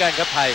กันครับไทย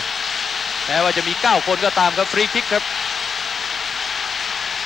แม้ว่าจะมี 9 คนก็ตามครับฟรีคิกครับ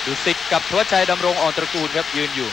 ดุสิตกับทวชัยดำรงอ่อนตระกูลครับยืนอยู่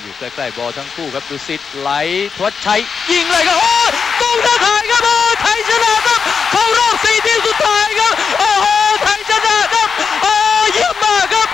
อยู่ใกล้ๆบอลทั้งคู่ครับดุสิตไหลทวชัยยิงเลยครับโอ้ตรงตะข่ายครับโอ้ไทยชนะครับเข้ารอบสี่ทีมสุดท้ายครับโอ้โหไทยชนะครับโอ้ยเยี่ยมมากครับ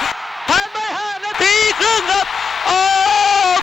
ผ่านไป5นาทีครึ่งครับโอ้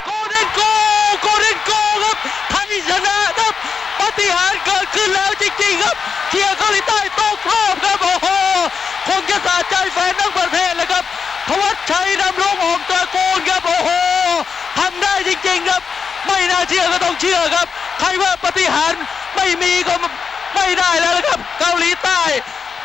โกลเด้นโกโกลเด้นโกครับไทยชนะครับปาฏิหารย์เกิดขึ้นแล้วจ ริงๆครับเชียร์เกาหลีใต้ตกรอบครับโอ้โหคงจะสะใจแฟนทั้งประเทศเลยครับทวัชชัยดำรงออกตระกูลครับโอ้โหทำได้จริงๆครับ ไม่น่าเชื่อก็ต้องเชื่อครับ ใครว่าปฏิหารไม่มีก็ไม่ได้แล้วครับ เกาหลีใต้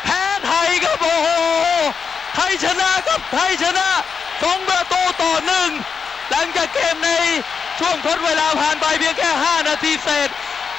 แพ้ไทยครับโอ้โหไทยชนะครับไทยชนะสองประตูต่อหนึ่งหลังจากเกมในช่วงทดเวลาผ่านไปเพียงแค่ 5 นาทีเศษ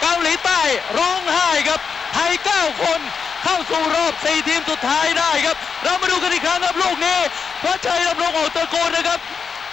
เกาหลีใต้ร้องไห้ครับ ไทย 9 คนเข้าสู่รอบ 4 ทีมสุดท้ายได้ครับ เรามาดูกันอีกครั้งครับลูกนี้ทวชัยดำรงออกตะโกนนะครับ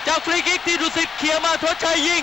จากฟรีคิกที่ดุสิตเคลียมาทวชัยยิง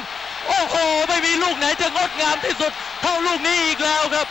โอ้โห ไม่มีลูกไหนจะงดงามที่สุด เท่าลูกนี้อีกแล้วครับ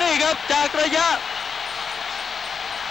นี่ครับจากระยะ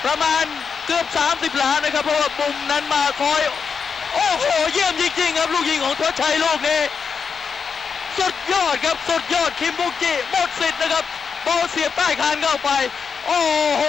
ประมาณเกือบ 30หลานะครับ เพราะว่ามุมนั้นมาคอย โอ้โห เยี่ยมจริงๆครับ ลูกยิงของทวชัยลูกนี้ สุดยอดครับ สุดยอดคิมบุกจิหมดสิทธิ์นะครับ บอลเสียบใต้คานเข้าไป โอ้โห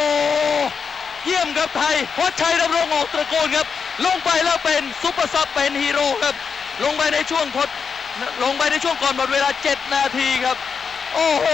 เยี่ยมครับไทยทวชัยดำรงออกตระโกนครับ ลงไปแล้วเป็นซุปเปอร์ซับเป็นฮีโร่ครับ ลงไปในช่วงทดลงไปในช่วงก่อนหมดเวลา 7 นาทีครับ โอ้โห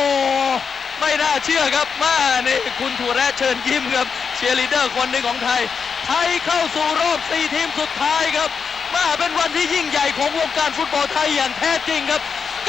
ไม่น่าเชื่อครับ มานี่คุณถั่วแระเชิญยิ้มครับ เชียร์ลีดเดอร์คนหนึ่งของไทย ไทยเข้าสู่รอบ 4 ทีมสุดท้ายครับ มาเป็นวันที่ยิ่งใหญ่ของวงการฟุตบอลไทยอย่างแท้จริงครับ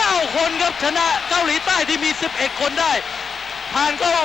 9 คนครับชนะเกาหลีใต้ที่มี 11 คนได้ ผ่านเข้า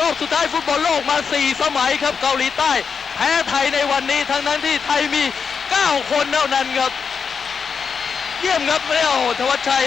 รอบสุดท้ายฟุตบอลโลกมา 4 สมัยครับเกาหลีใต้ แพ้ไทยในวันนี้ทั้งนั้นที่ไทยมี 9 คนเท่านั้นครับ เยี่ยมครับไม่ได้โอ้โหธวัชชัย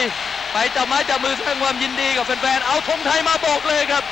ไปจับไม้จับมือแสดงความยินดีกับแฟนๆเอาธงไทยมาบอกเลยครับ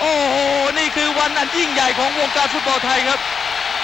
โอ้โหนี่คือวันอันยิ่งใหญ่ของวงการฟุตบอลไทยครับ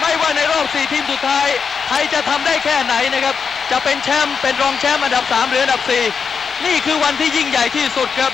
ไม่ว่าในรอบ 4 ทีมสุดท้ายไทยจะทำได้แค่ไหนนะครับ จะเป็นแชมป์เป็นรองแชมป์อันดับ 3 หรืออันดับ 4 นี่คือวันที่ยิ่งใหญ่ที่สุดครับ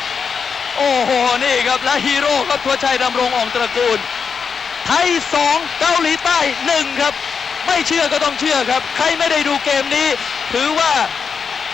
โอ้โห นี่ครับ และฮีโร่ครับทวชัยดำรงอ่องตระกูล ไทย 2 เกาหลีใต้ 1 ครับ ไม่เชื่อก็ต้องเชื่อครับ ใครไม่ได้ดูเกมนี้ ถือว่า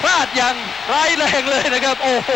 พลาดอย่างร้ายแรงเลยนะครับ โอ้โห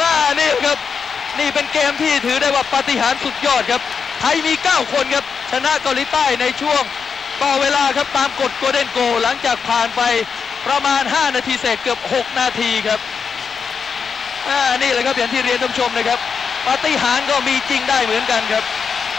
ว่านี่ครับนี่เป็นเกมที่ถือได้ว่าปาฏิหาริย์สุดยอดครับ ไทยมี 9 คนครับ ชนะเกาหลีใต้ในช่วงต่อเวลาครับตามกฎโกลเด้นโก หลังจากผ่านไป ประมาณ 5 นาทีเศษเกือบ 6 นาทีครับอ่านี่แหละครับอย่างที่เรียนท่านชมนะครับปาฏิหาริย์ก็มีจริงได้เหมือนกันครับ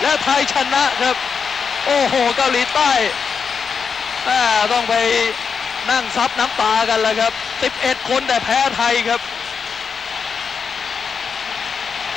และไทยชนะครับ โอ้โหเกาหลีใต้อ่าต้องไปนั่งซับน้ำตากันแล้วครับ 11 คนแต่แพ้ไทยครับ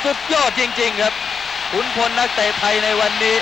สุดยอดจริง ๆครับขุนพลนักเตะไทยในวันนี้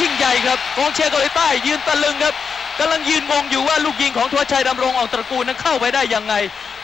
ยิ่งใหญ่ครับกองเชียร์เกาหลีใต้ยืนตะลึงครับ กำลังยืนงงอยู่ว่าลูกยิงของทวชัยดำรงออกตระกูลนั้นเข้าไปได้ยังไง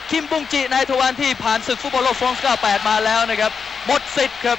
คิมบุงจินายทวานที่ผ่านศึกฟุตบอลโลกฟรองซ์98 มาแล้วนะครับ หมดสิทธิ์ครับ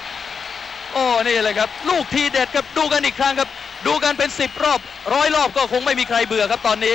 โอ้นี่เลยครับ ลูกทีเด็ดครับดูกันอีกครั้งครับ ดูกันเป็น 10 รอบร้อยรอบก็คงไม่มีใครเบื่อครับตอนนี้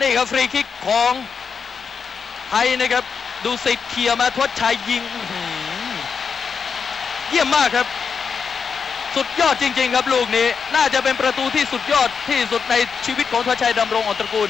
นี่ครับฟรีคิกของไทยนะครับ ดูสิทธิ์เคลียร์มาทวชัยยิงเยี่ยมมากครับ สุดยอดจริง ๆ ครับลูกนี้ น่าจะเป็นประตูที่สุดยอดที่สุดในชีวิตของทวชัยดำรงออกตระกูล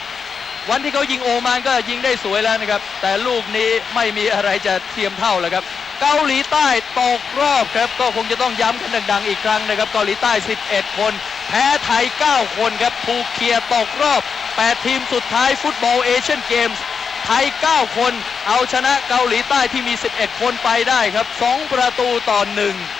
วันที่เขายิงโอมานก็ยิงได้สวยแล้วนะครับ แต่ลูกนี้ไม่มีอะไรจะเทียมเท่าแล้วครับ เกาหลีใต้ตกรอบครับ ก็คงจะต้องย้ำกันดัง ๆ อีกครั้งนะครับ เกาหลีใต้ 11 คน แพ้ไทย 9 คนครับถูกเคลียร์ตกรอบ 8 ทีมสุดท้ายฟุตบอลเอเชียนเกมส์ไทย 9 คน เอาชนะเกาหลีใต้ที่มี 11 คนไปได้ครับ 2 ประตูต่อ 1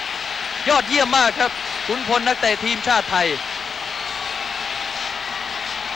ยอดเยี่ยมมากครับขุนพลนักเตะทีมชาติไทย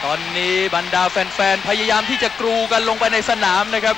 ตอนนี้บรรดาแฟนๆ พยายามที่จะกรูกันลงไปในสนามนะครับ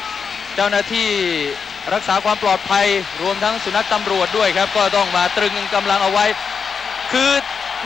เจ้าหน้าที่รักษาความปลอดภัยรวมทั้งสุนัขตำรวจด้วยครับ ก็ต้องมาตรึงกำลังเอาไว้ คือ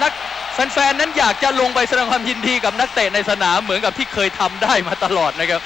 นักแฟนๆ นั้นอยากจะลงไปแสดงความยินดีกับนักเตะในสนามเหมือนกับที่เคยทำได้มาตลอดนะครับ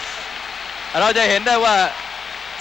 เราจะเห็นได้ว่า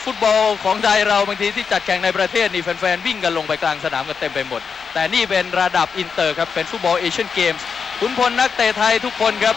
ฟุตบอลของไทยเราบางทีที่จัดแข่งในประเทศนี่แฟนๆวิ่งกันลงไปกลางสนามกันเต็มไปหมด แต่นี่เป็นระดับอินเตอร์ครับเป็นฟุตบอลเอเชียนเกมส์ขุนพลนักเตะไทยทุกคนครับ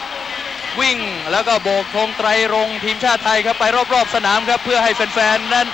วิ่งแล้วก็โบกธงไตรรงทีมชาติไทยครับไปรอบๆสนามครับเพื่อให้แฟนๆนั้น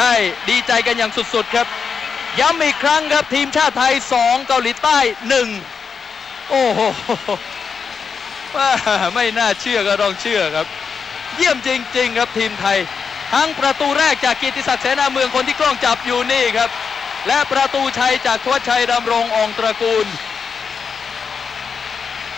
ได้ดีใจกันอย่างสุดๆครับ ย้ำอีกครั้งครับทีมชาติไทย 2 เกาหลีใต้ 1 โอ้โหว่าไม่น่าเชื่อก็ต้องเชื่อครับ เยี่ยมจริง ๆ ครับทีมไทย ทั้งประตูแรกจากกีติศักดิ์เสนาเมืองคนที่กล้องจับอยู่นี่ครับ และประตูชัยจากทวชชัยดำรงอองตระกูล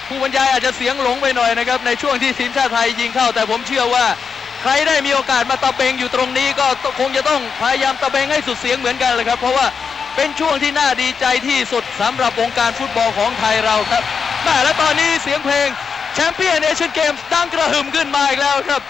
ผู้บรรยายอาจจะเสียงหลงไปหน่อยนะครับ ในช่วงที่ทีมชาติไทยยิงเข้า แต่ผมเชื่อว่า ใครได้มีโอกาสมาตะเบงอยู่ตรงนี้ก็คงจะต้องพยายามตะเบงให้สุดเสียงเหมือนกันเลยครับ เพราะว่าเป็นช่วงที่น่าดีใจที่สุดสำหรับวงการฟุตบอลของไทยเราครับแม่และตอนนี้เสียงเพลงแชมเปี้ยนเอเชียนเกมส์ดังกระหึ่มขึ้นมาอีกแล้วครับ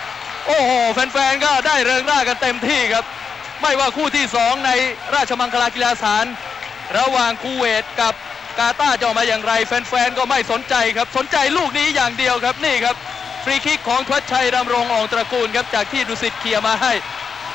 โอ้โหแฟนๆก็ได้เริงร่ากันเต็มที่ครับ ไม่ว่าคู่ที่ 2 ในราชมังคลากีฬาสถาน ระหว่างคูเวตกับกาตาร์จะออกมาอย่างไร แฟนๆก็ไม่สนใจครับ สนใจลูกนี้อย่างเดียวครับนี่ครับ ฟรีคิกของทวัชชัยดำรงอองตระกูลครับจากที่ดุสิตเคลียร์มาให้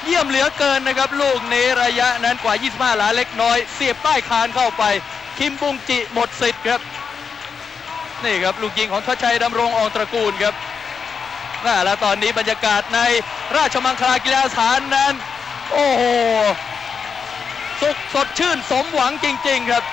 เยี่ยมเหลือเกินนะครับ ลูกนี้ระยะนั้นกว่า 25 หลาเล็กน้อย เสียบใต้คานเข้าไป คิมบุงจิหมดสิทธิ์ครับนี่ครับลูกยิงของทวัชชัยดำรงอองตระกูลครับ น่าแล้วตอนนี้บรรยากาศในราชมังคลากีฬาสถานนั้น โอ้โห สุขสดชื่นสมหวังจริง ๆ ครับ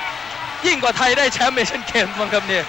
ยิ่งกว่าไทยได้แชมป์เอเชียนเกมส์มั้งครับเนี่ย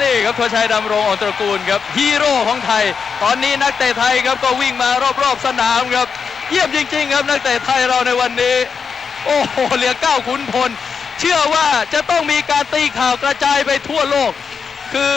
นี่ครับทวชัยดำรงอ่องตระกูลครับฮีโร่ของไทย ตอนนี้นักเตะไทยครับก็วิ่งมารอบๆสนามครับ เยี่ยมจริง ๆ ครับนักเตะไทยเราในวันนี้ โอ้โหเหลือเก้าขุนพล เชื่อว่าจะต้องมีการตีข่าวกระจายไปทั่วโลก คือ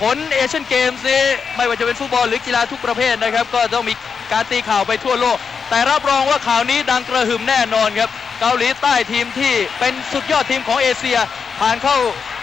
ผลเอเชียนเกมส์นี้ไม่ว่าจะเป็นฟุตบอลหรือกีฬาทุกประเภทนะครับ ก็ต้องมีการตีข่าวไปทั่วโลก แต่รับรองว่าข่าวนี้ดังกระหึ่มแน่นอนครับ เกาหลีใต้ทีมที่เป็นสุดยอดทีมของเอเชีย ผ่านเข้า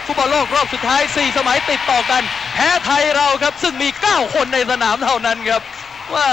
ฟุตบอลโลกรอบสุดท้าย 4 สมัยติดต่อกัน แพ้ไทยเราครับ ซึ่งมี 9 คนในสนามเท่านั้นครับว่า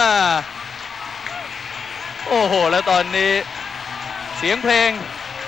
โอ้โห แล้วตอนนี้เสียงเพลง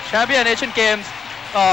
แชมเปี้ยนเอเชียนเกมส์ก็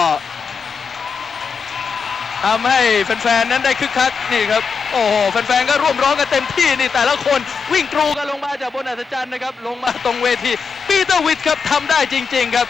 ทำให้แฟนๆนั้นได้คึกคักนี่ครับ โอ้โหแฟนๆก็ร่วมร้องกันเต็มที่นี่แต่ละคนวิ่งกรูกันลงมาจากบนอัศจรรย์นะครับ ลงมาตรงเวทีปีเตอร์วิทครับทำได้จริง ๆ ครับ